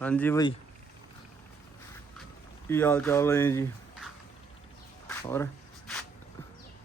ਹਾਂਜੀ ਬਈ। ਕੀ ਹਾਲ ਚਾਲ ਹੈ ਜੀ? ਹੋਰ?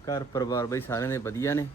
ਘਰ ਪਰਿਵਾਰ ਬਈ ਸਾਰਿਆਂ ਦੇ ਵਧੀਆ ਨੇ।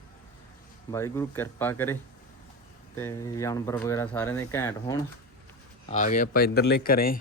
ਵਾਹਿਗੁਰੂ ਕਿਰਪਾ ਕਰੇ ਤੇ ਜਾਨਵਰ ਵਗੈਰਾ ਸਾਰਿਆਂ ਦੇ ਘੈਂਟ ਹੋਣ। ਆ ਗਏ ਆਪਾਂ ਇਧਰਲੇ ਘਰੇ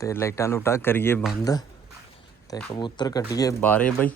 ਤੇ ਲਾਈਟਾਂ ਲੂਟਾਂ ਕਰੀਏ ਬੰਦ ਤੇ ਕਬੂਤਰ ਕੱਢੀਏ ਬਾਰੇ ਬਈ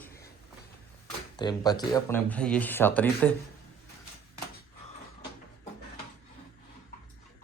ਤੇ ਬੱਚੇ ਆਪਣੇ ਬਿਠਾਈਏ ਛਤਰੀ ਤੇ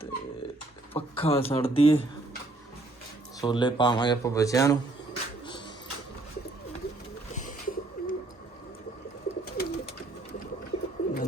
ਤੇ ਪੱਖਾ ਛੱਡ ਦਈਏ। ਸੋਲੇ ਪਾਵਾਂਗੇ ਆਪਾਂ ਬੱਚਿਆਂ ਨੂੰ।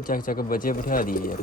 ਚੱਕ ਚੱਕ ਬੱਚੇ ਬਿਠਾ ਦਈਏ ਯਾਰ।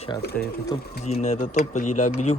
ਛੱਤ ਤੇ ਧੁੱਪ ਜੀ ਨੇ ਤਾਂ ਧੁੱਪ ਜੀ ਲੱਗ ਜੂ।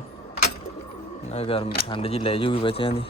ਨਾ ਗਰਮ ਠੰਡ ਜੀ ਲੈ ਜੂਗੀ ਬੱਚਿਆਂ ਦੀ।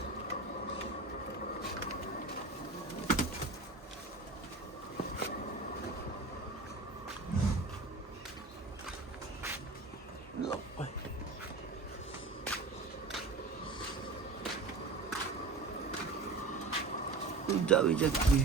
ਦੂਜਾ ਵੀ ਚੱਕੀ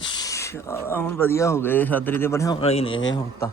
ਸ਼ਾਲਾ, ਹੁਣ ਵਧੀਆ ਹੋ ਗਏ। ਸਾਦਰੀ ਤੇ ਬਣਾਉਣ ਵਾਲੇ ਨੇ ਇਹ ਹੁਣ ਤਾਂ।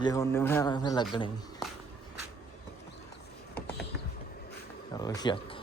ਜੇ ਹੁਣ ਨਹੀਂ ਬਣਾਉਣਾ ਫਿਰ ਲੱਗਣੇ ਚਲੋ ਸ਼ੱਕ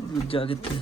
ਦੂਜਾ ਕਿੱਥੇ?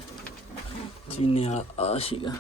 ਚੀਨੇ ਵਾਲਾ ਆ ਸੀਗਾ।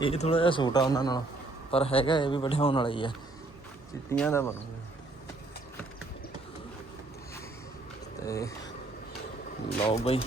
ਇਹ ਥੋੜਾ ਜਿਹਾ ਛੋਟਾ ਉਹਨਾਂ ਨਾਲ। ਪਰ ਹੈਗਾ, ਇਹ ਵੀ ਬਿਠਾਉਣ ਵਾਲਾ ਹੀ ਆ। ਚਿੱਟੀਆਂ ਦਾ ਬਣੂਗਾ। ਤੇ ਲਓ ਬਈ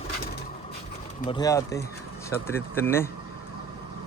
ਬਿਠਾ ਤੇ ਛਤਰੀ ਤਿੰਨੇ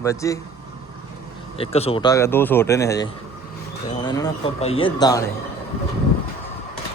ਬੱਚੇ। ਇੱਕ ਛੋਟਾ ਹੈਗਾ ਦੋ ਛੋਟੇ ਨੇ ਹਜੇ। ਤੇ ਹੁਣ ਇਹਨਾਂ ਨੂੰ ਆਪਾਂ ਪਾਈਏ ਦਾਣੇ।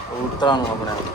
ਕਬੂਤਰਾਂ ਨੂੰ ਆਪਣੇ।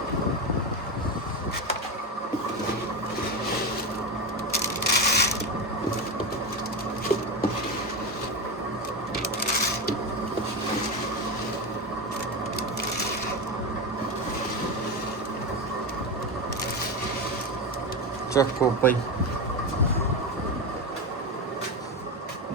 ਚੱਕੋ ਭਾਈ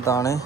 ਦਾਣੇ।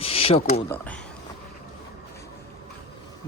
ਸ਼ਕੋ ਦਾਣੇ।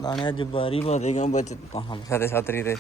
ਦਾਣੇ ਅੱਜ ਬਾਰੀ ਪਾ ਦੇਗਾ ਬਚਤ ਤਾਂ। ਸਾਡੇ ਛਤਰੀ ਤੇ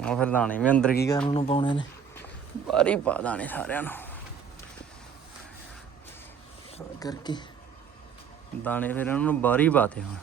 ਉਹ ਫਿਰ ਦਾਣੇ ਵੀ ਅੰਦਰ ਕੀ ਕਰਨ ਨੂੰ ਪਾਉਣੇ ਨੇ? ਬਾਰੀ ਪਾ ਦਾਣੇ ਸਾਰਿਆਂ ਨੂੰ। ਕਰਕੇ ਦਾਣੇ ਫਿਰ ਇਹਨਾਂ ਨੂੰ ਬਾਰੀ ਪਾਤੇ ਹੁਣ।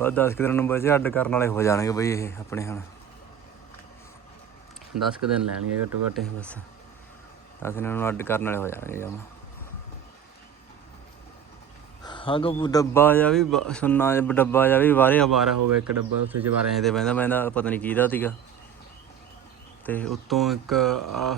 ਬਸ 10 ਕੁ ਦਿਨ ਨੂੰ ਬਚੇ, ਅੱਡ ਕਰਨ ਵਾਲੇ ਹੋ ਜਾਣਗੇ ਬਈ ਇਹ ਆਪਣੇ ਹੁਣ। 10 ਕੁ ਦਿਨ ਲੈਣਗੇ ਘੱਟੋ ਘੱਟ ਇਹ ਬਸ। 10 ਦਿਨ ਨੂੰ ਅੱਡ ਕਰਨ ਵਾਲੇ ਹੋ ਜਾਣਗੇ ਜਮਾ। ਹਾਂ ਕੋ ਡੱਬਾ ਜਾਂ ਵੀ ਬ- ਸੁੰਨਾ ਜਿਹਾ ਡੱਬਾ ਜਾਂ ਵੀ ਬਾਰੇ ਆਵਾਰਾ ਹੋ ਗਿਆ ਇੱਕ ਡੱਬਾ ਉੱਥੇ ਜਵਾਰਿਆਂ ਦੇ ਬਹਿੰਦਾ ਬਹਿੰਦਾ ਪਤਾ ਨਹੀਂ ਕਿਹਦਾ ਸੀਗਾ। ਤੇ ਉੱਤੋਂ ਇੱਕ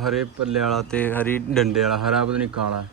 ਹਰੇ ਪੱਲੇ ਵਾਲਾ ਤੇ ਹਰੀ ਡੰਡੇ ਵਾਲਾ, ਹਰਾ ਪਤਾ ਨਹੀਂ ਕਾਲਾ।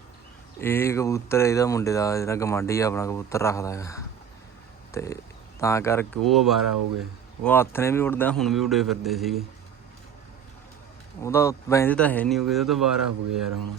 ਇਹ ਕਬੂਤਰ, ਇਹਦਾ ਮੁੰਡੇ ਦਾ ਜਿਹੜਾ ਗਮਾਂਡੀ ਆਪਣਾ ਕਬੂਤਰ ਰੱਖਦਾ ਹੈਗਾ। ਤੇ ਤਾਂ ਕਰਕੇ ਉਹ ਅਵਾਰਾ ਹੋ ਗਏ। ਉਹ ਹੱਥ ਨੇ ਵੀ ਉੱਡਦਾ, ਹੁਣ ਵੀ ਉੱਡੇ ਫਿਰਦੇ ਸੀਗੇ। ਉਹਦਾ ਬੈਂਦੇ ਤਾਂ ਹੈ ਨਹੀਂ ਉਹ, ਉਹਦਾ ਤਾਂ ਅਵਾਰਾ ਹੋ ਗਏ ਯਾਰ ਹੁਣ।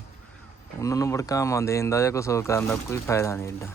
ਉਹਨਾਂ ਨੂੰ ਭੜਕਾਵਾਂ ਦੇਣ ਦਾ ਜਾਂ ਕੁਛ ਹੋਰ ਕਰਨ ਦਾ ਕੋਈ ਫਾਇਦਾ ਨਹੀਂ ਏਡਾ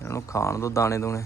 ਇਹਨਾਂ ਨੂੰ ਖਾਣ ਤੋਂ ਦਾਣੇ ਦੂਣੇ।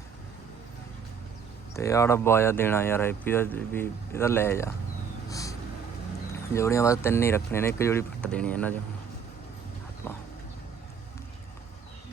ਤੇ ਆੜਾ ਬਾਜਾ ਦੇਣਾ ਯਾਰ ਐਪੀ ਦਾ ਵੀ ਇਹਦਾ ਲੈ ਜਾ। ਜੋੜੀਆਂ ਬਸ ਤਿੰਨ ਹੀ ਰੱਖਣੀਆਂ ਨੇ, ਇੱਕ ਜੋੜੀ ਫੱਟ ਦੇਣੀ ਇਹਨਾਂ ਚੋਂ ਆਪਾਂ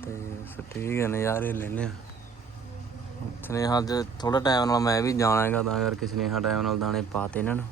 ਤੇ ਫਿਰ ਠੀਕ ਹੈ, ਨਜ਼ਾਰੇ ਲੈਨੇ ਆ ਸਨੇਹਾ ਅੱਜ ਥੋੜਾ ਟਾਈਮ ਨਾਲ ਮੈਂ ਵੀ ਜਾਣਾ ਹੈਗਾ, ਤਾਂ ਕਰਕੇ ਸਨੇਹਾ ਟਾਈਮ ਨਾਲ ਦਾਣੇ ਪਾਤੇ ਇਹਨਾਂ ਨੂੰ।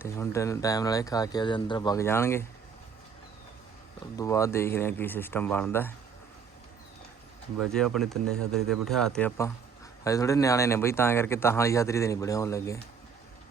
ਤੇ ਹੁਣ ਟਾਈਮ ਨਾਲ ਇਹ ਖਾ ਕੇ ਉਹਦੇ ਅੰਦਰ ਵਗ ਜਾਣਗੇ। ਉਸ ਤੋਂ ਬਾਅਦ ਦੇਖਦੇ ਹਾਂ ਕੀ ਸਿਸਟਮ ਬਣਦਾ ਵਜੇ ਆਪਣੇ ਤਿੰਨੇ ਛਤਰੀ ਤੇ ਬਿਠਾਤੇ ਆਪਾਂ। ਹਜੇ ਥੋੜੇ ਨਿਆਣੇ ਨੇ ਬਈ, ਤਾਂ ਕਰਕੇ ਤਾਂ ਵਾਲੀ ਛਤਰੀ ਤੇ ਨਹੀਂ ਬਿਠਾਉਣ ਲੱਗੇ।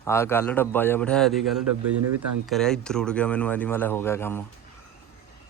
ਆਹ ਕੱਲ ਡੱਬਾ ਜਿਹਾ ਬਿਠਾਇਆ ਦੀ ਕੱਲ ਡੱਬੇ ਜਿਹਨੇ ਵੀ ਤੰਗ ਕਰਿਆ, ਇੱਧਰ ਉੱਡ ਗਿਆ ਮੈਨੂੰ ਐਦੀ ਮਲਾ ਹੋ ਗਿਆ ਕੰਮ।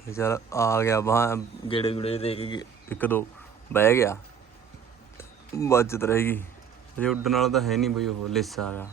ਤੇ ਚਲ ਆ ਗਿਆ ਬਾਹ ਗੇੜੇ ਗੁੜੇ ਦੇ ਕੇ ਇੱਕ ਦੋ ਬਹਿ ਗਿਆ। ਬਚਤ ਰਹੇਗੀ ਜੇ ਉੱਡਣ ਵਾਲਾ ਤਾਂ ਹੈ ਨਹੀਂ ਬਈ ਉਹ ਲਿੱਸਾ ਆ।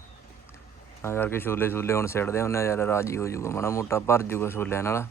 ਤਾਂ ਕਰਕੇ ਛੋਲੇ ਛੋਲੇ ਹੁਣ ਸਿੱਟਦੇ ਹੁੰਦੇ ਆ ਯਾਰ ਰਾਜੀ ਹੋ ਜਾਊਗਾ ਮਾੜਾ ਮੋਟਾ ਭਰ ਜਾਊਗਾ ਛੋਲਿਆਂ ਨਾਲ।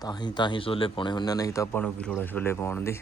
ਤਾਂ ਹੀ ਤਾਂ ਹੀ ਛੋਲੇ ਪਾਉਣੇ ਹੁੰਦੇ ਆ, ਨਹੀਂ ਤਾਂ ਆਪਾਂ ਨੂੰ ਕੀ ਲੋੜ ਛੋਲੇ ਪਾਉਣ ਦੀ।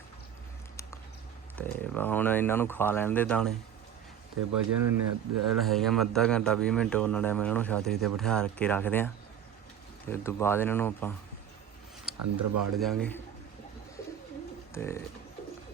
ਤੇ ਹੁਣ ਇਹਨਾਂ ਨੂੰ ਖਾ ਲੈਣ ਦੇ ਦਾਣੇ। ਤੇ ਬਜੇ ਨੂੰ ਇੰਨੇ- ਜਿਹੜਾ ਹੈਗਾ ਮੈਂ ਅੱਧਾ ਘੰਟਾ 20 ਮਿੰਟ ਉਹਨਾਂ ਟਾਈਮ ਇਹਨਾਂ ਨੂੰ ਛਾਤਰੀ ਤੇ ਬਿਠਾ ਕੇ ਰੱਖਦੇ ਆ। ਤੇ ਉਸ ਤੋਂ ਬਾਅਦ ਇਹਨਾਂ ਨੂੰ ਆਪਾਂ ਅੰਦਰ ਬਾੜ ਜਾਾਂਗੇ। ਤੇ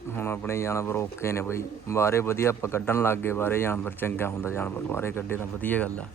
ਹੁਣ ਆਪਣੇ ਜਾਨਵਰ ਓਕੇ ਨੇ ਬਈ। ਬਾਹਰੇ ਵਧੀਆ ਆਪਾਂ ਕੱਢਣ ਲੱਗ ਗਏ, ਬਾਹਰੇ ਜਾਨਵਰ ਚੰਗਾ ਹੁੰਦਾ, ਜਾਨਵਰ ਬਾਹਰੇ ਕੱਢੇ ਤਾਂ ਵਧੀਆ ਗੱਲ ਆ।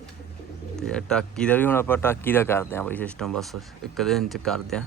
ਤੇ ਟਾਕੀ ਦਾ ਵੀ ਹੁਣ ਆਪਾਂ ਟਾਕੀ ਦਾ ਕਰਦੇ ਆਂ ਬਈ ਸਿਸਟਮ ਬਸ, ਇੱਕ ਦਿਨ ਚ ਕਰਦੇ ਆਂ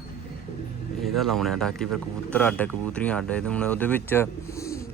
ਇਹਦਾ ਲਾਉਣੇ ਆ ਟਾਕੀ, ਫਿਰ ਕਬੂਤਰ ਅੱਡ, ਕਬੂਤਰੀਆਂ ਅੱਡ, ਇਹਦੇ ਹੁਣ ਉਹਦੇ ਵਿੱਚ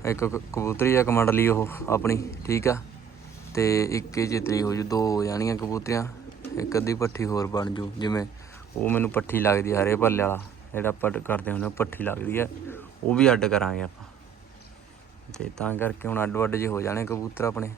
ਇੱਕ ਕਬੂਤਰੀ ਆ ਕਮੰਡਲੀ ਉਹ ਆਪਣੀ, ਠੀਕ ਆ? ਤੇ ਇੱਕ ਹੀ ਚਿਤਰੀ ਹੋ ਜੂ, ਦੋ ਹੋ ਜਾਣੀਆਂ ਕਬੂਤਰੀਆਂ, ਇੱਕ ਅੱਧੀ ਪੱਠੀ ਹੋਰ ਬਣ ਜੂ, ਜਿਵੇਂ ਉਹ ਮੈਨੂੰ ਪੱਠੀ ਲੱਗਦੀ ਆ ਹਰੇ ਭੱਲੇ ਵਾਲਾ, ਜਿਹੜਾ ਆਪਾਂ ਕਰਦੇ ਹੁੰਦੇ ਉਹ ਪੱਠੀ ਲੱਗਦੀ ਹੈ ਉਹ ਵੀ ਅੱਡ ਕਰਾਂਗੇ ਆਪਾਂ। ਤੇ ਤਾਂ ਕਰਕੇ ਹੁਣ ਅੱਡ ਵੱਡ ਜੇ ਹੋ ਜਾਣੇ ਕਬੂਤਰ ਆਪਣੇ।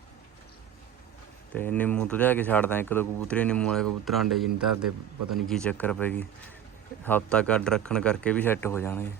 ਤੇ ਨਿੰਮੂ ਤੋਂ ਲਿਆ ਕੇ ਛੱਡਦਾ, ਇੱਕ ਦੋ ਕਬੂਤਰੇ ਨਿੰਮੂ ਵਾਲੇ ਕਬੂਤਰ ਅੰਡੇ ਜੀ ਧਰਦੇ, ਪਤਾ ਨਹੀਂ ਕੀ ਚੱਕਰ ਪੈ ਗਈ। ਹਫ਼ਤਾ ਕੁ ਅੱਡ ਰੱਖਣ ਕਰਕੇ ਵੀ ਸੈੱਟ ਹੋ ਜਾਣਗੇ।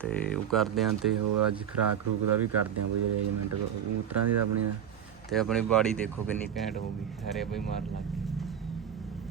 ਤੇ ਉਹ ਕਰਦੇ ਆਂ ਤੇ ਉਹ ਅੱਜ ਖਰਾਕ ਖਰੂਕ ਦਾ ਵੀ ਕਰਦੇ ਆਂ ਬਈ ਅਰੇਂਜਮੈਂਟ ਕਬੂਤਰਾਂ ਦੀ ਤਾਂ ਆਪਣੀ ਦਾ। ਤੇ ਆਪਣੀ ਬਾੜੀ ਦੇਖੋ ਕਿੰਨੀ ਘੈਂਟ ਹੋ ਗਈ, ਹਰੇ ਬਈ ਮਾਰ ਲੱਗ ਗਏ।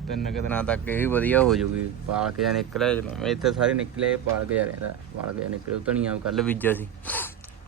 ਤਿੰਨ ਕੁ ਦਿਨਾਂ ਤੱਕ ਇਹ ਵੀ ਵਧੀਆ ਹੋ ਜੂਗੀ ਪਾਲ ਕੇ ਜਾਂ ਨਿਕਲਿਆ ਜਦੋਂ। ਇੱਥੇ ਸਾਰੇ ਨਿਕਲੇ ਪਾਲ ਕੇ ਜਾ ਰਹਿੰਦਾ। ਪਾਲ ਕੇ ਜਾ ਨਿਕਲੇ ਧਣੀਆਂ ਕੱਲ ਬੀਜਿਆ ਸੀ।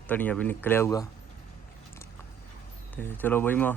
ਧਨੀਆ ਵੀ ਨਿਕਲ ਆਊਗਾ ਤੇ ਚਲੋ ਬਈ ਮੈਂ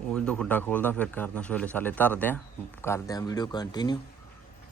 ਉਹ ਜਦੋਂ ਖੁੱਡਾ ਖੋਲਦਾ, ਫਿਰ ਕਰਦਾ ਸਵੇਲੇ ਸਾਲੇ ਧਰਦੇ ਆ। ਕਰਦੇ ਆ ਵੀਡੀਓ ਕੰਟੀਨਿਊ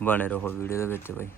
ਬਣੇ ਰਹੋ ਵੀਡੀਓ ਦੇ ਵਿੱਚ ਬਈ।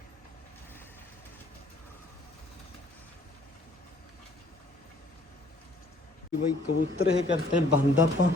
ਬਈ ਕਬੂਤਰ ਇਹ ਕਰਤੇ ਬੰਦ ਆਪਾਂ।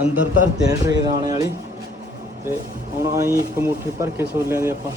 ਅੰਦਰ ਧਰਤੇ ਨੇ ਟਰੇ ਦਾਣੇ ਵਾਲੀ। ਤੇ ਹੁਣ ਆਈ ਇੱਕ ਮੁੱਠੀ ਭਰ ਕੇ ਸੋਲਿਆਂ ਦੇ ਆਪਾਂ।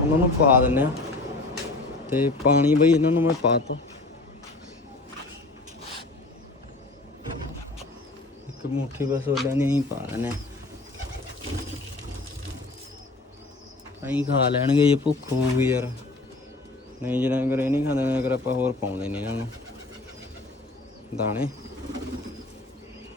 ਉਹਨਾਂ ਨੂੰ ਪਾ ਦਿੰਨੇ ਆ ਤੇ ਪਾਣੀ ਬਈ ਇਹਨਾਂ ਨੂੰ ਮੈਂ ਪਾਤਾ ਇੱਕ ਮੁੱਠੀ ਬਸ ਸੋਲਿਆਂ ਦੀ ਨਹੀਂ ਪਾ ਦਿੰਨੇ ਆਈ ਖਾ ਲੈਣਗੇ ਜੇ ਭੁੱਖ ਹੋਊਗੀ ਯਾਰ। ਨਹੀਂ ਜਿਹੜਾ ਅਗਰ ਇਹ ਨਹੀਂ ਖਾਂਦੇ ਨਾ ਅਗਰ ਆਪਾਂ ਹੋਰ ਪਾਉਂਦੇ ਨਹੀਂ ਇਹਨਾਂ ਨੂੰ। ਦਾਣੇ।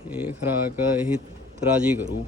ਇਹ ਖਰਾਕ ਆ, ਇਹ ਤਰਾਜੀ ਕਰੂ।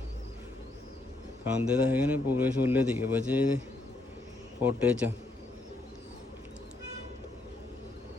ਖਾਂਦੇ ਤਾਂ ਹੈਗੇ ਨੇ ਪੂਰੇ ਛੋਲੇ ਦੀਗੇ ਬੱਚੇ ਇਹਦੇ ਪੋਟੇ ਚ।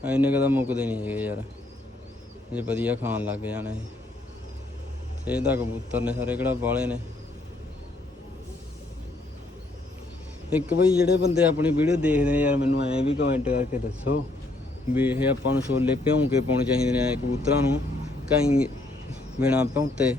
ਐਨੇ ਕਦਾ ਮੁੱਕਦੇ ਨਹੀਂ ਹੈਗੇ ਯਾਰ। ਜੇ ਵਧੀਆ ਖਾਣ ਲੱਗ ਜਾਣਾ ਇਹ। ਇਹਦਾ ਕਬੂਤਰ ਨੇ ਸਾਰੇ ਕਿਹੜਾ ਬਾਲੇ ਨੇ। ਇੱਕ ਬਈ ਜਿਹੜੇ ਬੰਦੇ ਆਪਣੀ ਵੀਡੀਓ ਦੇਖਦੇ ਯਾਰ ਮੈਨੂੰ ਐਂ ਵੀ ਕਮੈਂਟ ਕਰਕੇ ਦੱਸੋ। ਵੀ ਇਹ ਆਪਾਂ ਨੂੰ ਛੋਲੇ ਭਿਉਂ ਕੇ ਪਾਉਣੇ ਚਾਹੀਦੇ ਨੇ ਕਬੂਤਰਾਂ ਨੂੰ ਕਈ ਬਿਨਾ ਭਿਉਂਤੇ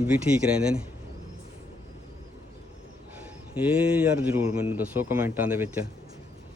ਵੀ ਠੀਕ ਰਹਿੰਦੇ ਨੇ। ਇਹ ਯਾਰ ਜਰੂਰ ਮੈਨੂੰ ਦੱਸੋ ਕਮੈਂਟਾਂ ਦੇ ਵਿੱਚ।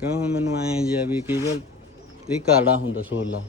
ਕਿਉਂ ਹੁਣ ਮੈਨੂੰ ਐਂ ਜਿਹਾ ਵੀ ਕਈ ਵਾਰ ਇਹ ਕਾੜਾ ਹੁੰਦਾ ਛੋਲਾ,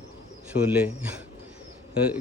ਛੋਲੇ।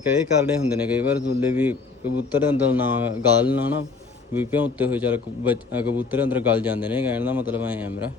ਕਈ ਕਾੜੇ ਹੁੰਦੇ ਨੇ, ਕਈ ਵਾਰ ਛੋਲੇ ਵੀ ਕਬੂਤਰ ਅੰਦਰ ਨਾ ਗਾਲ ਨਾ ਨਾ ਵੀ ਭਿਉਂਤੇ ਹੋਏ ਚਾਰ ਕਬੂਤਰ ਅੰਦਰ ਗਲ ਜਾਂਦੇ ਨੇ, ਕਹਿਣ ਦਾ ਮਤਲਬ ਐ ਆ ਮੇਰਾ।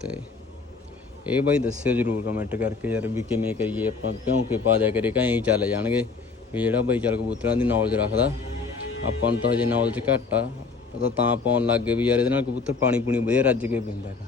ਤੇ ਇਹ ਬਾਈ ਦੱਸਿਓ ਜਰੂਰ ਕਮੈਂਟ ਕਰਕੇ ਯਾਰ ਵੀ ਕਿਵੇਂ ਕਰੀਏ ਆਪਾਂ ਭਿਉਂ ਕੇ ਪਾ ਦਿਆ ਕਰੇ ਕਹੀਂ ਚੱਲ ਜਾਣਗੇ। ਵੀ ਜਿਹੜਾ ਬਾਈ ਚੱਲ ਕਬੂਤਰਾਂ ਦੀ ਨੌਲੇਜ ਰੱਖਦਾ, ਆਪਾਂ ਨੂੰ ਤਾਂ ਹਜੇ ਨੌਲੇਜ ਘੱਟ ਆ। ਪਤਾ ਤਾਂ ਪਾਉਣ ਲੱਗ ਗਏ ਵੀ ਯਾਰ ਇਹਦੇ ਨਾਲ ਕਬੂਤਰ ਪਾਣੀ ਪੂਣੀ ਵਧੀਆ ਰੱਜ ਕੇ ਪੀਂਦਾ ਹੈਗਾ।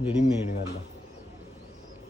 ਜਿਹੜੀ ਮੇਨ ਗੱਲ ਆ।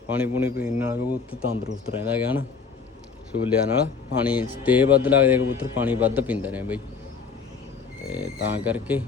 ਪਾਣੀ ਪੂਣੀ ਪੀਣ ਨਾਲ ਕਬੂਤਰ ਤੰਦਰੁਸਤ ਰਹਿੰਦਾ ਹੈਗਾ, ਹਨਾ? ਸੂਲਿਆਂ ਨਾਲ ਪਾਣੀ ਸਟੇ ਵੱਧ ਲੱਗਦੇ ਕਬੂਤਰ, ਪਾਣੀ ਵੱਧ ਪੀਂਦੇ ਨੇ ਬਈ। ਤੇ ਤਾਂ ਕਰਕੇ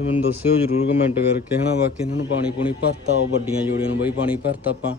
ਤੇ ਮੈਨੂੰ ਦੱਸਿਓ ਜਰੂਰ ਕਮੈਂਟ ਕਰਕੇ, ਹਨਾ? ਬਾਕੀ ਇਹਨਾਂ ਨੂੰ ਪਾਣੀ ਪੂਣੀ ਭਰਤਾ, ਉਹ ਵੱਡੀਆਂ ਜੋੜੀਆਂ ਨੂੰ ਬਈ ਪਾਣੀ ਭਰਤਾ ਆਪਾਂ।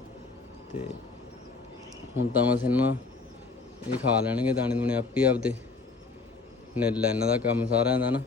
ਤੇ ਹੁਣ ਤਾਂ ਬਸ ਇਹਨਾਂ ਇਹ ਖਾ ਲੈਣਗੇ ਦਾਣੇ ਦੂਣੇ ਆਪੇ ਆਪਦੇ। ਨਿੱਲ ਇਹਨਾਂ ਦਾ ਕੰਮ ਸਾਰਿਆਂ ਦਾ ਨਾ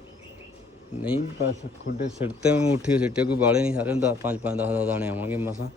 ਨਹੀਂ, ਬਸ ਖੁੱਡੇ ਸਿੱਟਤੇ ਮੈਂ ਮੁੱਠੀ ਸਿੱਟੇ ਕੋਈ ਬਾਲੇ ਨਹੀਂ ਸਾਰਿਆਂ ਦਾ ਪੰਜ ਪੰਜ 10 10 ਦਾਣੇ ਆਵਾਂਗੇ ਮਸਾਂ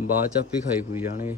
ਬਾਅਦ ਚ ਆਪੇ ਖਾਈ ਖੂਈ ਜਾਣਗੇ।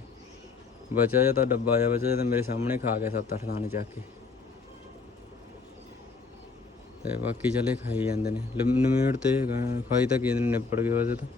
ਬਚਿਆ ਜਾਂ ਤਾਂ ਡੱਬਾ ਜਾਂ ਬਚਿਆ ਜਾਂ ਤਾਂ ਮੇਰੇ ਸਾਹਮਣੇ ਖਾ ਗਿਆ 7-8 ਦਾਣੇ ਚੱਕ ਕੇ। ਤੇ ਬਾਕੀ ਚਲੇ ਖਾਈ ਜਾਂਦੇ ਨੇ। ਲਿਮ- ਨਿਮੇੜ ਤੇ ਖਾਈ ਤਾਂ ਕਿਹਦੇ ਨਿਪੜ ਗਏ ਵੈਸੇ ਤਾਂ।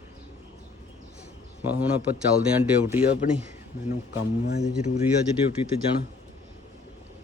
ਬਸ ਹੁਣ ਆਪਾਂ ਚੱਲਦੇ ਆਂ ਡਿਊਟੀ ਆਪਣੀ। ਮੈਨੂੰ ਕੰਮ ਹੈ ਜੀ ਜ਼ਰੂਰੀ ਅੱਜ ਡਿਊਟੀ ਤੇ ਜਾਣਾ।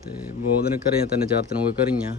ਤੇ ਬਹੁਤ ਦਿਨ ਘਰੇ ਆ, ਤਿੰਨ ਚਾਰ ਦਿਨ ਹੋ ਗਏ ਘਰੀਆਂ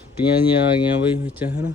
ਛੁੱਟੀਆਂ ਜੀਆਂ ਆ ਗਈਆਂ ਬਈ ਵਿੱਚ ਹਨਾ।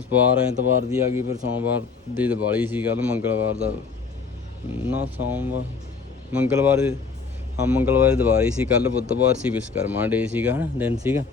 ਸਵਾਰ ਐਤਵਾਰ ਦੀ ਆ ਗਈ ਫਿਰ ਸੋਮਵਾਰ ਦੀ ਦੀਵਾਲੀ ਸੀ ਕੱਲ ਮੰਗਲਵਾਰ ਦਾ। ਨਾ ਸੋਮਵਾਰ ਮੰਗਲਵਾਰ ਹਾਂ ਮੰਗਲਵਾਰ ਦੀ ਦੀਵਾਲੀ ਸੀ ਕੱਲ ਬੁੱਧਵਾਰ ਸੀ ਵਿਸ਼ਕਰਮਾ ਡੇ ਸੀਗਾ ਹਨਾ ਦਿਨ ਸੀਗਾ।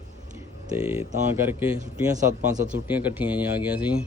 ਤੇ ਤਾਂ ਕਰਕੇ ਛੁੱਟੀਆਂ ਸੱਤ, ਪੰਜ, ਸੱਤ ਛੁੱਟੀਆਂ ਇਕੱਠੀਆਂ ਜਿਹੀਆਂ ਆ ਗਈਆਂ ਸੀ।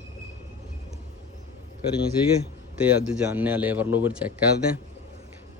ਘਰੀਆਂ ਸੀਗੇ ਤੇ ਅੱਜ ਜਾਣੇ ਆ ਲੇਬਰ ਲੋਬਰ ਚੈੱਕ ਕਰਦੇ ਆ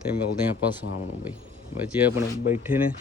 ਤੇ ਮਿਲਦੇ ਆ ਆਪਾਂ ਸ਼ਾਮ ਨੂੰ ਬਈ। ਬੱਚੇ ਆਪਣੇ ਬੈਠੇ ਨੇ,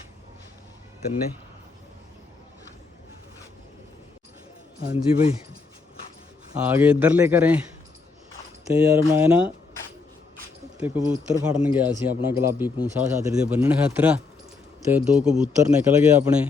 ਤਿੰਨੇ। ਹਾਂਜੀ ਬਈ, ਆ ਗਏ ਇੱਧਰਲੇ ਘਰੇ। ਤੇ ਯਾਰ ਮੈਂ ਨਾ ਤੇ ਕਬੂਤਰ ਫੜਨ ਗਿਆ ਸੀ ਆਪਣਾ ਗੁਲਾਬੀ ਪੂੰਸਾ, ਛਾਤਰੀ ਦੇ ਬੰਨਣ ਖਾਤਰ। ਤੇ ਦੋ ਕਬੂਤਰ ਨਿਕਲ ਗਏ ਆਪਣੇ।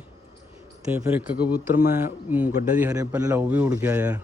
ਤੇ ਫਿਰ ਇੱਕ ਕਬੂਤਰ ਮੈਂ ਊਂ ਕੱਢਿਆ ਦੀ ਹਰੇ ਪਹਿਲਾਂ ਉਹ ਵੀ ਉੜ ਗਿਆ ਯਾਰ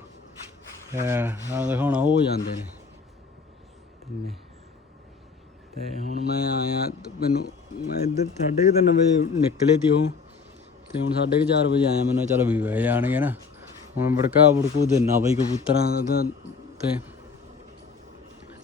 ਆ ਦਿਖਾਉਣਾ ਹੋ ਜਾਂਦੇ ਨੇ। ਤਿੰਨੇ। ਤੇ ਹੁਣ ਮੈਂ ਆਇਆ, ਮੈਨੂੰ, ਮੈਂ ਇੱਧਰ ਸਾਢੇ ਕੁ ਤਿੰਨ ਵਜੇ ਨਿਕਲੇ ਤੀ ਉਹ। ਤੇ ਹੁਣ ਸਾਢੇ ਕੁ ਚਾਰ ਵਜੇ ਆਇਆ ਮੈਨੂੰ ਚੱਲ ਵੀ ਬਹਿ ਜਾਣਗੇ ਨਾ। ਹੁਣ ਬੜਕਾ ਬੜਕੂ ਦੇਣਾ ਬਈ ਕਬੂਤਰਾਂ ਦਾ ਤੇ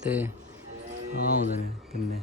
ਤੇ ਆਉਂਦੇ ਨੇ ਕਿੰਨੇ।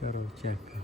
ਕਰੋ ਚੈੱਕ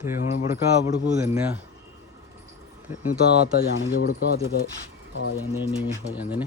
ਤੇ ਹੁਣ ਬੜਕਾ ਬੜਕੂ ਦਿੰਨੇ ਆ। ਤੇ ਉਹ ਤਾਂ ਆ ਤਾਂ ਜਾਣਗੇ, ਵੜਕਾ ਤੇ ਤਾਂ ਆ ਜਾਂਦੇ ਨੇ, ਨੀਵੇਂ ਹੋ ਜਾਂਦੇ ਨੇ।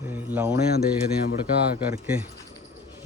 ਤੇ ਲਾਉਣੇ ਆ, ਦੇਖਦੇ ਆ ਵੜਕਾ ਕਰਕੇ।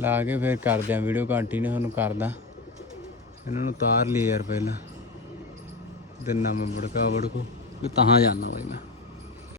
ਲਾ ਕੇ ਫਿਰ ਕਰਦੇ ਆ, ਵੀਡੀਓ ਕੰਟੀਨਿਊ ਤੁਹਾਨੂੰ ਕਰਦਾ। ਇਹਨਾਂ ਨੂੰ ਤਾਰ ਲਈ ਯਾਰ ਪਹਿਲਾਂ। ਦਿਨਾ ਮੈਂ ਵੜਕਾ ਵੜਕੋ। ਤਾਂ ਜਾਣਾ ਬਾਈ ਮੈਂ।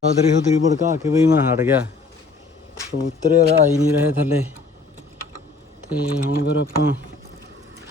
ਉਧਰੀ ਉਧਰੀ ਭੜਕਾ ਕੇ ਬਈ ਮੈਂ ਹਟ ਗਿਆ। ਕਬੂਤਰ ਆਈ ਨਹੀਂ ਰਹੇ ਥੱਲੇ। ਤੇ ਹੁਣ ਫਿਰ ਆਪਾਂ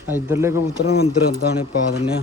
ਇਧਰਲੇ ਕਬੂਤਰਾਂ ਨੂੰ ਅੰਦਰ ਦਾਣੇ ਪਾ ਦਿੰਨੇ ਆ।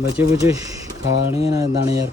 ਬੱਚੇ ਬੱਚੇ ਖਾਣੇ ਨਾ ਦਾਣੇ ਯਾਰ।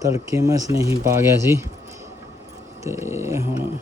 ਤੜਕੇ ਮੈਂ ਸਨੇਹੀ ਪਾ ਗਿਆ ਸੀ। ਤੇ ਹੁਣ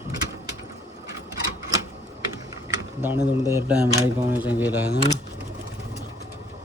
ਦਾਣੇ ਦੁਣੇ ਦਾ ਯਾਰ ਟਾਈਮ ਨਾਲ ਹੀ ਪਾਉਣੇ ਚੰਗੇ ਲੱਗਦੇ ਨੇ।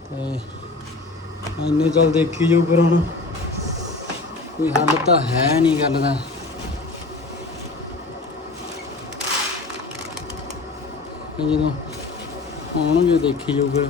ਤੇ ਇੰਨੇ ਚੱਲ ਦੇਖੀ ਜੋ ਪਰ ਹੁਣ। ਕੋਈ ਹੱਲ ਤਾਂ ਹੈ ਨਹੀਂ ਗੱਲ ਦਾ। ਜਦੋਂ ਆਉਣਗੇ ਦੇਖੀ ਜਾਊ ਫਿਰ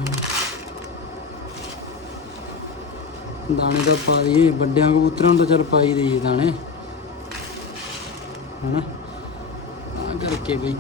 ਦਾਣੇ ਤਾਂ ਪਾ ਦਈਏ ਵੱਡਿਆਂ ਕਬੂਤਰਾਂ ਨੂੰ ਤਾਂ ਚੱਲ ਪਾਈ ਦੇਈਏ ਦਾਣੇ। ਹਨਾ? ਆ ਕਰਕੇ ਬਈ।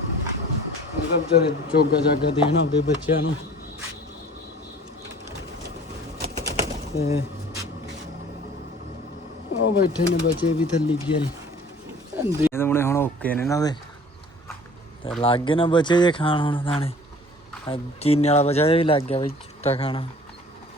ਉਹਦਾ ਵਿਚਾਰੇ ਚੋਗਾ ਜਾਗਾ ਦੇਣ ਆਪਦੇ ਬੱਚਿਆਂ ਨੂੰ। ਤੇ ਉਹ ਬੈਠੇ ਨੇ ਬੱਚੇ ਵੀ ਥੱਲੇ ਗਿਆ ਨੇ। ਅੰਦਰ ਇਹ ਮੁੰਡੇ ਹੁਣ ਓਕੇ ਨੇ ਨਾ ਦੇ। ਤੇ ਲੱਗ ਗਏ ਨਾ ਬੱਚੇ ਜੇ ਖਾਣ ਹੁਣ ਦਾਣੇ। ਆਹ ਚੀਨੀ ਵਾਲਾ ਬੱਚਾ, ਇਹ ਵੀ ਲੱਗ ਗਿਆ ਬਈ ਚਿੱਟਾ ਖਾਣਾ।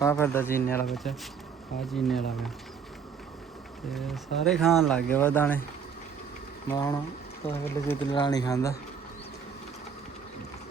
ਆ ਫਿਰਦਾ ਚੀਨੇ ਵਾਲਾ ਬੱਚਾ, ਆ ਚੀਨੇ ਵਾਲਾ ਗਾ। ਤੇ ਸਾਰੇ ਖਾਣ ਲੱਗ ਗਏ ਵਾ ਦਾਣੇ। ਮੈਂ ਹੁਣ ਤਾਂ ਵੇਲੇ ਜਿੱਤ ਲੈਣਾ ਨਹੀਂ ਖਾਂਦਾ।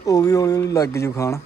ਉਹ ਵੀ ਹੌਲੀ ਹੌਲੀ ਲੱਗ ਜੂ ਖਾਣ।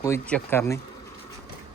ਕੋਈ ਚੱਕਰ ਨਹੀਂ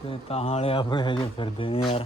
ਤੇ ਤਾਂ ਵਾਲੇ ਆਪਣੇ ਹਜੇ ਫਿਰਦੇ ਨੇ ਯਾਰ।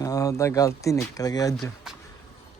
ਆਹ, ਤਾਂ ਗਲਤੀ ਨਿਕਲ ਗਿਆ ਅੱਜ।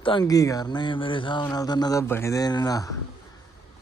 ਤੰਗ ਹੀ ਕਰਨੇ ਮੇਰੇ ਹਿਸਾਬ ਨਾਲ ਤਾਂ ਨਾ ਤਾਂ ਬਹਿਦੇ ਨੇ ਨਾ।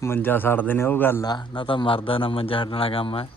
ਮੰਜਾ ਛੱਡਦੇ ਨੇ, ਉਹ ਗੱਲ ਆ। ਨਾ ਤਾਂ ਮਰਦਾ, ਨਾ ਮੰਜਾ ਛੱਡਣ ਵਾਲਾ ਕੰਮ ਹੈ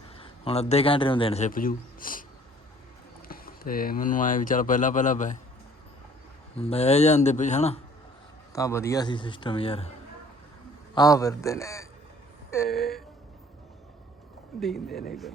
ਹੁਣ ਅੱਧੇ ਘੰਟੇ ਨੂੰ ਦੇਣ ਸਿੱਪ ਜੂ। ਤੇ ਮੈਨੂੰ ਆਏ ਵੀ ਚੱਲ ਪਹਿਲਾਂ ਪਹਿਲਾਂ ਬਹਿ। ਬਹਿ ਜਾਂਦੇ ਵੀ ਹਨਾ? ਤਾਂ ਵਧੀਆ ਸੀ ਸਿਸਟਮ ਯਾਰ। ਆ ਫਿਰਦੇ ਨੇ। ਦੀਂਦੇ ਨੇ ਕੋਈ।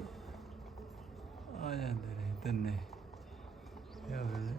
ਆ ਜਾਂਦੇ ਨੇ ਤਿੰਨੇ।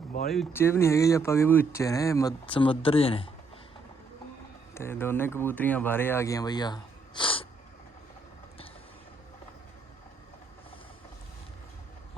ਬਾਲੀ ਉੱਚੇ ਵੀ ਨਹੀਂ ਹੈਗੇ ਜੀ ਆਪਾਂ ਵੀ ਵੀ ਉੱਚੇ ਨੇ, ਮੱਧ- ਸਮੁੰਦਰ ਜੇ ਨੇ। ਤੇ ਦੋਨੇ ਕਬੂਤਰੀਆਂ ਬਾਹਰੇ ਆ ਗਈਆਂ ਬਈਆ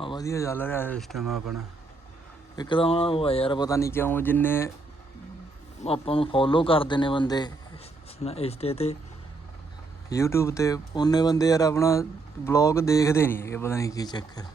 ਆ ਵਧੀਆ ਚੱਲ ਰਿਹਾ ਸਿਸਟਮ ਆਪਣਾ। ਇੱਕ ਤਾਂ ਹੁਣ ਉਹ ਆ ਯਾਰ, ਪਤਾ ਨਹੀਂ ਕਿਉਂ ਜਿੰਨੇ ਆਪਾਂ ਨੂੰ ਫੋਲੋ ਕਰਦੇ ਨੇ ਬੰਦੇ ਇੰਸਟੇ ਤੇ YouTube ਤੇ ਉਹਨੇ ਬੰਦੇ ਯਾਰ ਆਪਣਾ ਬਲੌਗ ਦੇਖਦੇ ਨਹੀਂ ਹੈਗੇ, ਪਤਾ ਨਹੀਂ ਕੀ ਚੱਕਰ।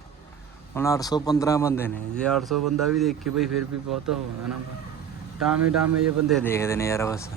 ਹੁਣ 815 ਬੰਦੇ ਨੇ, ਜੇ 800 ਬੰਦਾ ਵੀ ਦੇਖੇ ਬਈ, ਫਿਰ ਵੀ ਬਹੁਤ ਹੋ ਜਾਂਦਾ ਨਾ ਟਾਵੇਂ ਟਾਵੇਂ ਜੇ ਬੰਦੇ ਦੇਖਦੇ ਨੇ ਯਾਰ ਬਸ।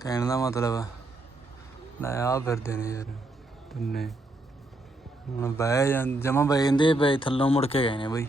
ਕਹਿਣ ਦਾ ਮਤਲਬ ਆ ਆ ਫਿਰਦੇ ਨੇ ਯਾਰ, ਤਿੰਨੇ। ਹੁਣ ਬਹਿ ਜਾਂ, ਜਮਾ ਬੈਂਦੇ ਬੈ ਥੱਲੋਂ ਮੁੜ ਕੇ ਗਏ ਨੇ ਬਈ।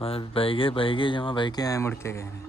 ਬਸ ਬਹਿ ਗਏ ਬਹਿ ਗਏ, ਜਮਾ ਬਹਿ ਕੇ ਐ ਮੁੜ ਕੇ ਗਏ ਨੇ।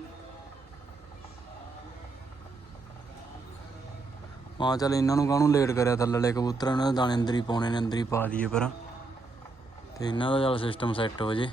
ਹਾਂ ਚੱਲ ਇਹਨਾਂ ਨੂੰ ਕਾਹਨੂੰ ਲੇਟ ਕਰਿਆ ਥੱਲੇ ਵਾਲੇ ਕਬੂਤਰਾਂ ਇਹਨਾਂ ਦੇ ਦਾਣੇ ਅੰਦਰ ਹੀ ਪਾਉਣੇ ਨੇ, ਅੰਦਰ ਹੀ ਪਾ ਦਈਏ ਪਰ। ਤੇ ਇਹਨਾਂ ਦਾ ਚੱਲ ਸਿਸਟਮ ਸੈੱਟ ਹੋ ਜੇ।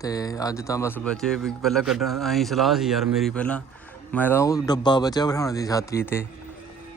ਤੇ ਅੱਜ ਤਾਂ ਬਸ ਬਚੇ, ਵੀ ਪਹਿਲਾਂ ਕੱਢਣ, ਐਂ ਸਲਾਹ ਸੀ ਯਾਰ ਮੇਰੀ ਪਹਿਲਾਂ। ਮੈਂ ਤਾਂ ਉਹ ਡੱਬਾ ਬਚਿਆ ਬਿਠਾਉਣ ਦੀ ਛਾਤਰੀ ਤੇ।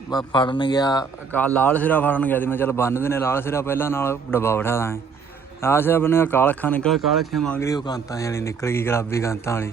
ਬਾ ਫੜਨ ਗਿਆ, ਕਾ ਲਾਲ ਸਿਰਾ ਫੜਨ ਗਿਆ ਤੇ ਮੈਂ ਚੱਲ ਬੰਨਦੇ ਨੇ ਲਾਲ ਸਿਰਾ ਪਹਿਲਾਂ ਨਾਲ ਡੱਬਾ ਬਿਠਾ ਦਾਂਗੇ। ਲਾਲ ਸਿਰਾ ਬਣੇ ਕਾਲਖਾ ਨਿਕਲ ਕਾਲਖੇ ਮੰਗ ਰਹੀ, ਉਹ ਕਾਂਤਾਂ ਵਾਲੀ ਨਿਕਲ ਗਈ ਗੁਲਾਬੀ ਕਾਂਤਾਂ ਵਾਲੀ।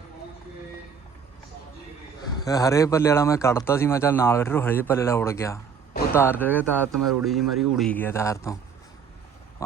ਫਿਰ ਹਰੇ ਪੱਲੇ ਵਾਲਾ ਮੈਂ ਕੱਢਤਾ ਸੀ, ਮੈਂ ਚੱਲ ਨਾਲ ਬੈਠ, ਹਰੇ ਪੱਲੇ ਵਾਲਾ ਉੜ ਗਿਆ। ਉਹ ਤਾਰ ਤੇ ਗਿਆ, ਤਾਰ ਤੋਂ ਮੈਂ ਉੜੀ ਜੀ ਮਾਰੀ, ਉੜੀ ਗਿਆ ਤਾਰ ਤੋਂ।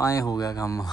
ਐਂ ਹੋ ਗਿਆ ਕੰਮ।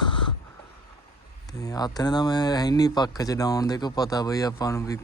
ਤੇ ਹੱਥ ਨੇ ਤਾਂ ਮੈਂ ਹੈ ਨਹੀਂ ਪੱਖ ਚ ਡਾਉਣ ਦੇ ਕੋ ਪਤਾ ਬਈ ਆਪਾਂ ਨੂੰ ਵੀ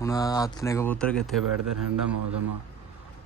ਹੁਣ ਹੱਥ ਨੇ ਕਬੂਤਰ ਕਿੱਥੇ ਬੈਠਦੇ, ਠੰਡਾ ਮੌਸਮ ਆ।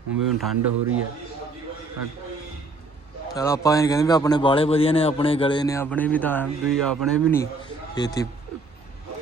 ਹੁਣ ਵੀ ਹੁਣ ਠੰਡ ਹੋ ਰਹੀ ਆ। ਚਲ ਆਪਾਂ ਇਹ ਕਹਿੰਦੇ ਵੀ ਆਪਣੇ ਬਾਲੇ ਵਧੀਆ ਨੇ, ਆਪਣੇ ਗਲੇ ਨੇ, ਆਪਣੇ ਵੀ ਤਾਂ ਵੀ ਆਪਣੇ ਵੀ ਨਹੀਂ ਖੇਤੀ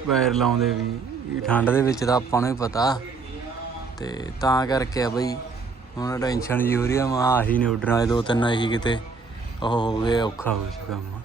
ਪੈਰ ਲਾਉਂਦੇ ਵੀ ਠੰਡ ਦੇ ਵਿੱਚ ਤਾਂ ਆਪਾਂ ਨੂੰ ਹੀ ਪਤਾ। ਤੇ ਤਾਂ ਕਰਕੇ ਆ ਬਈ, ਹੁਣ ਟੈਨਸ਼ਨ ਜੀ ਹੋ ਰਹੀ ਆ, ਮੈਂ ਆਹੀ ਨੇ ਉੱਡਣ ਵਾਲੇ ਦੋ ਤਿੰਨ ਆਹੀ ਕਿਤੇ। ਉਹ ਹੋ ਗਏ, ਔਖਾ ਹੋ ਚੁੱਕਾ ਕੰਮ।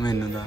ਮੈਨੂੰ ਤਾਂ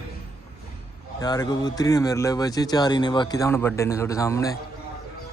ਚਾਰ ਕਬੂਤਰੀ ਨੇ ਮੇਰੇ ਲਈ ਬੱਚੇ, ਚਾਰ ਹੀ ਨੇ, ਬਾਕੀ ਤਾਂ ਹੁਣ ਵੱਡੇ ਨੇ ਤੁਹਾਡੇ ਸਾਹਮਣੇ।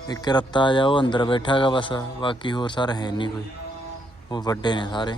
ਇੱਕ ਰੱਤਾ ਜਾ ਉਹ ਅੰਦਰ ਬੈਠਾ ਹੈਗਾ ਬਸ ਬਾਕੀ ਹੋਰ ਸਾਰੇ ਹੈ ਨਹੀਂ ਕੋਈ। ਉਹ ਵੱਡੇ ਨੇ ਸਾਰੇ।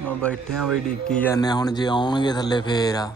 ਮੈਂ ਬੈਠੇ ਆ ਬਈ ਡੀਕੀ ਜਾਂਦੇ ਹੁਣ ਜੇ ਆਉਣਗੇ ਥੱਲੇ ਫੇਰ ਆ।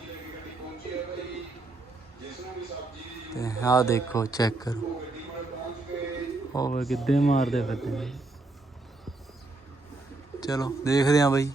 ਤੇ ਆਹ ਦੇਖੋ ਚੈੱਕ ਕਰੋ। ਉਹ ਵੇ ਕਿੱਦੇ ਮਾਰਦੇ ਫਿਰਦੇ ਚਲੋ ਦੇਖਦੇ ਆ ਬਈ।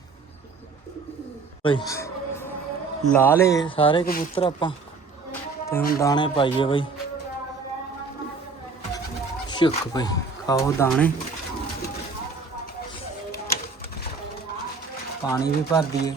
ਬਈ ਲਾ ਲਏ ਸਾਰੇ ਕਬੂਤਰ ਆਪਾਂ ਤੇ ਹੁਣ ਦਾਣੇ ਪਾਈਏ ਬਈ। ਸ਼ੁਕ ਬਈ, ਖਾਓ ਦਾਣੇ। ਪਾਣੀ ਵੀ ਭਰ ਦਈਏ।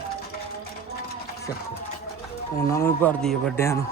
ਚੱਕੋ ਉਹਨਾਂ ਨੂੰ ਵੀ ਭਰ ਦਈਏ ਵੱਡਿਆਂ ਨੂੰ।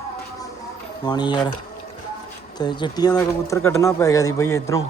ਪਾਣੀ ਯਾਰ। ਤੇ ਚਿੱਟੀਆਂ ਦਾ ਕਬੂਤਰ ਕੱਢਣਾ ਪੈ ਗਿਆ ਦੀ ਬਈ ਇਧਰੋਂ।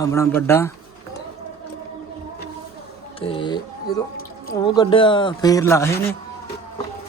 ਆਪਣਾ ਵੱਡਾ। ਤੇ ਜਦੋਂ ਉਹ ਕੱਢਿਆ ਫੇਰ ਲਾਹੇ ਨੇ।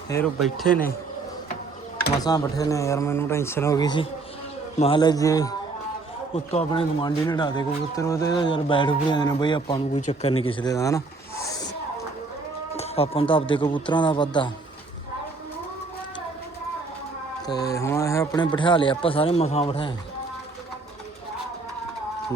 ਫੇਰ ਉਹ ਬੈਠੇ ਨੇ। ਮਸਾਂ ਬੈਠੇ ਨੇ। ਯਾਰ ਮੈਨੂੰ ਟੈਨਸ਼ਨ ਹੋ ਗਈ ਸੀ। ਮਾਲ ਜੇ ਉੱਤੋਂ ਆਪਣੇ ਗਮਾਂਡੀ ਨੇ ਢਾ ਦੇ ਕਬੂਤਰ ਉਹਦੇ ਯਾਰ ਬੈਠ ਉੱਪਰ ਜਾਂਦੇ ਨੇ ਬਈ, ਆਪਾਂ ਨੂੰ ਕੋਈ ਚੱਕਰ ਨਹੀਂ ਕਿਸੇ ਦੇ ਦਾ ਹਨਾ। ਆਪਾਂ ਨੂੰ ਤਾਂ ਆਪਦੇ ਕਬੂਤਰਾਂ ਦਾ ਵਾਧਾ। ਤੇ ਹੁਣ ਇਹ ਆਪਣੇ ਬਿਠਾ ਲਿਆ ਆਪਾਂ ਸਾਰੇ ਮਸਾਂ ਬਿਠਾਏ।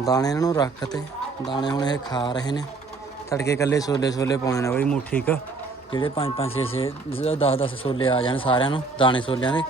ਦਾਣੇ ਇਹਨਾਂ ਨੂੰ ਰੱਖ ਤੇ। ਦਾਣੇ ਹੁਣ ਇਹ ਖਾ ਰਹੇ ਨੇ। ਤੜਕੇ ਕੱਲੇ ਸੋਲੇ ਸੋਲੇ ਪਾਉਣੇ ਨੇ ਬਈ ਮੁੱਠੀ ਕ ਜਿਹੜੇ 5 5 6 6 10 10 ਛੋਲੇ ਆ ਜਾਣ ਸਾਰਿਆਂ ਨੂੰ, ਦਾਣੇ ਛੋਲਿਆਂ ਦੇ,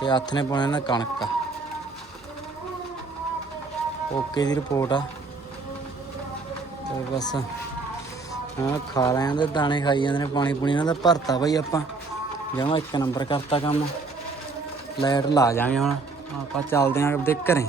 ਤੇ ਹੱਥ ਨੇ ਪਾਉਣੇ ਨੇ ਕਣਕ। ਓਕੇ ਦੀ ਰਿਪੋਰਟ ਆ। ਤੇ ਬਸ ਹਾਂ ਖਾ ਰਹੇ ਆਂ ਤੇ ਦਾਣੇ ਖਾਈ ਜਾਂਦੇ ਨੇ, ਪਾਣੀ ਪੁਣੀ ਇਹਨਾਂ ਦਾ ਭਰਤਾ ਬਈ ਆਪਾਂ। ਜਮਾ ਇੱਕ ਨੰਬਰ ਕਰਤਾ ਕੰਮ। ਲਾਈਟ ਲਾ ਜਾਾਂਗੇ ਹੁਣ, ਆਪਾਂ ਚੱਲਦੇ ਆਂ ਆਪਦੇ ਘਰੇ।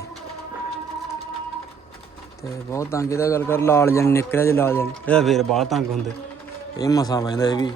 ਤੇ ਬਹੁਤ ਤੰਗ ਇਹਦਾ ਗੱਲ ਕਰ ਲਾਲ ਜਾਨ ਨਿਕਲਿਆ ਜੇ ਲਾਲ ਜਾਨ ਇਹਦਾ ਫੇਰ ਬਾਹਲਾ ਤੰਗ ਹੁੰਦੇ। ਇਹ ਮਸਾਂ ਪੈਂਦਾ ਇਹ ਵੀ।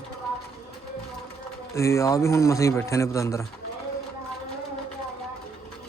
ਇਹ ਆ ਵੀ ਹੁਣ ਮਸਾਂ ਹੀ ਬੈਠੇ ਨੇ ਪਤੰਦਰ।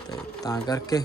ਤੇ ਤਾਂ ਕਰਕੇ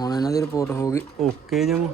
ਹੁਣ ਇਹਨਾਂ ਦੀ ਰਿਪੋਰਟ ਹੋ ਗਈ ਓਕੇ ਜਮ।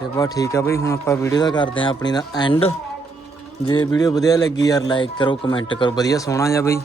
ਤੇ ਬਸ ਠੀਕ ਆ ਬਈ ਹੁਣ ਆਪਾਂ ਵੀਡੀਓ ਦਾ ਕਰਦੇ ਆ ਆਪਣੀ ਦਾ ਐਂਡ ਜੇ ਵੀਡੀਓ ਵਧੀਆ ਲੱਗੀ ਯਾਰ ਲਾਈਕ ਕਰੋ ਕਮੈਂਟ ਕਰੋ ਵਧੀਆ ਸੋਹਣਾ ਜਿਹਾ ਬਈ।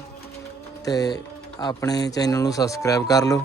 ਤੇ ਆਪਣੇ ਚੈਨਲ ਨੂੰ ਸਬਸਕ੍ਰਾਈਬ ਕਰ ਲਓ।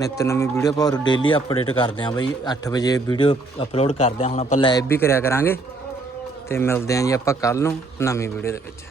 ਨਿੱਤ ਨਵੀਂ ਵੀਡੀਓ ਆਪਾਂ ਡੇਲੀ ਅਪਡੇਟ ਕਰਦੇ ਆਂ ਬਈ। 8 ਵਜੇ ਵੀਡੀਓ ਅਪਲੋਡ ਕਰਦੇ ਆਂ ਹੁਣ ਆਪਾਂ ਲਾਈਵ ਵੀ ਕਰਿਆ ਕਰਾਂਗੇ ਤੇ ਮਿਲਦੇ ਆਂ ਜੀ ਆਪਾਂ ਕੱਲ ਨੂੰ ਨਵੀਂ ਵੀਡੀਓ ਦੇ ਵਿੱਚ।